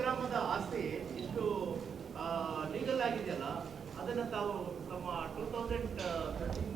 ಗ್ರಾಮದ ಆಸ್ತಿ ಇಷ್ಟು ಲೀಗಲ್ ಆಗಿದೆಯಲ್ಲ ಅದನ್ನ ತಾವು ನಮ್ಮ two thousand thirteen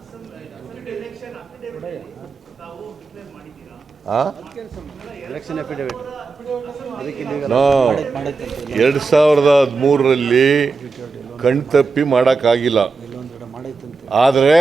assembly election affidavit ತಾವು ಡಿಕ್ಲೇರ್ ಮಾಡಿದ್ದೀರಾ? ಎಲೆಕ್ಷನ್ ಅಫಿಡವಿಟ್ ಎರಡು ಸಾವಿರದ ಹದಿಮೂರರಲ್ಲಿ ಕಣ್ತಪ್ಪಿ ಮಾಡೋಕ್ಕಾಗಿಲ್ಲ. ಆದರೆ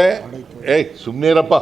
ಏಯ್ ಸುಮ್ಮನೆ ಇರಪ್ಪ.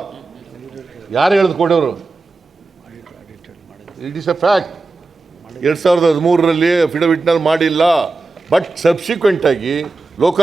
ಯಾರು ಹೇಳಿದ್ ಕೊಡೋರು? ಇಟ್ ಇಸ್ ಅ ಫ್ಯಾಕ್ಟ್ ಎರಡು ಸಾವಿರದ ಹದಿಮೂರರಲ್ಲಿ ಅಫಿಡವಿಟ್ನಲ್ಲಿ ಮಾಡಿಲ್ಲ ಬಟ್ ಸಬ್ಸಿಕ್ವೆಂಟ್ ಆಗಿ ಲೋಕ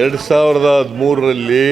ಎರಡು ಸಾವಿರದ ಹದಿಮೂರರಲ್ಲಿ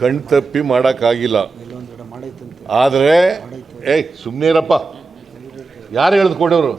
ಕಣ್ತಪ್ಪಿ ಮಾಡೋಕ್ಕಾಗಿಲ್ಲ. ಆದರೆ ಏಯ್ ಸುಮ್ಮನೆ ಇರಪ್ಪ. ಯಾರು ಹೇಳಿದ್ ಕೊಡೋರು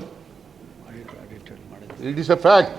ಇಟ್ ಇಸ್ ಅ ಫ್ಯಾಕ್ಟ್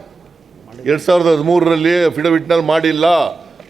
ಎರಡು ಸಾವಿರದ ಹದಿಮೂರರಲ್ಲಿ ಅಫಿಡವಿಟ್ನಲ್ಲಿ ಮಾಡಿಲ್ಲ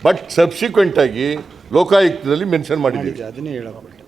ಬಟ್ ಸಬ್ಸಿಕ್ವೆಂಟ್ ಆಗಿ ಲೋಕಾಯುಕ್ತದಲ್ಲಿ ಮೆನ್ಷನ್ ಮಾಡಿದ್ದೀವಿ. ಅದನ್ನೇ ಹೇಳಪ್ಪ